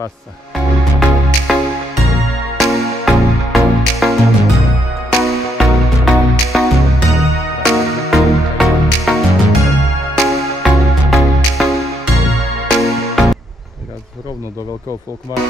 Спасса. Teraz równo do Wielkiego Folkmarku.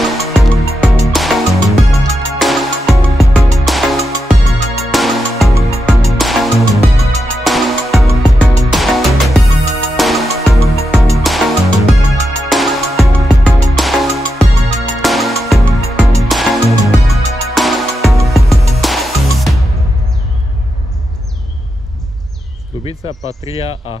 Trubica patria a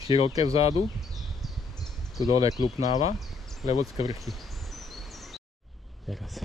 široké vzadu. Tu dole klupnáva. Levodské vrchy. Teraz.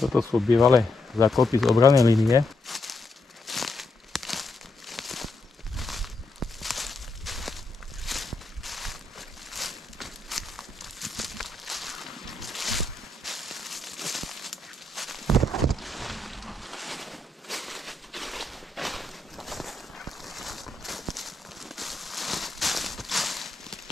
Toto sú bývalé zakopy z obranej linie.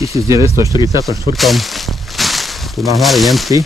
1944 tu nahnali Nemci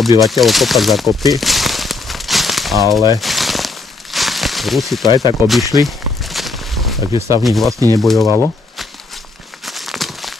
obyvateľov kopať za kopy, ale Rusi to aj tak obišli, takže sa v nich vlastne nebojovalo.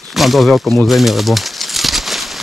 Sú na dosť veľkom území, lebo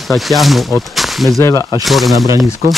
sa ťahnú od Mezeva až hore na Branisko.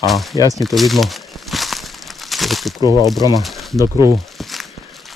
A jasne to vidno, je tu kruhová obrana do kruhu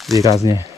výrazne.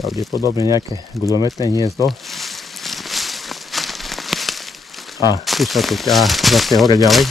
Pravdepodobne nejaké guľometné hniezdo. A tu sa to ťahá zase hore ďalej.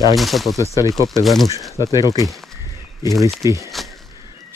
Ťahne sa to cez celý kopec, len už za tie roky ich listy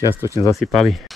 čiastočne zasypali.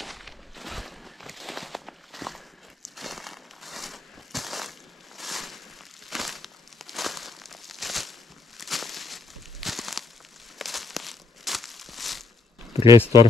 Priestor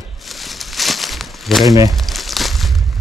zrejme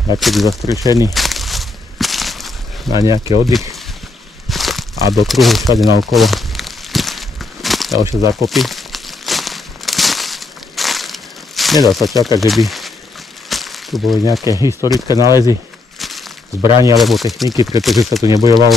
nakedy zastrešený na nejaký oddych a do kruhu všade na okolo ďalšie zákopy. Nedá sa čakať, že by tu boli nejaké historické nálezy zbraní alebo techniky, pretože sa tu nebojovalo.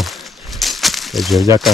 Takže vďaka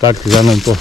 partizanom to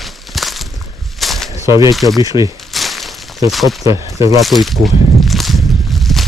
sovieti obišli cez kopce, cez Latuitku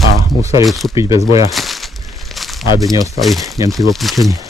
a museli vstúpiť bez boja, aby neostali Nemci v obklúčení.